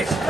Nice.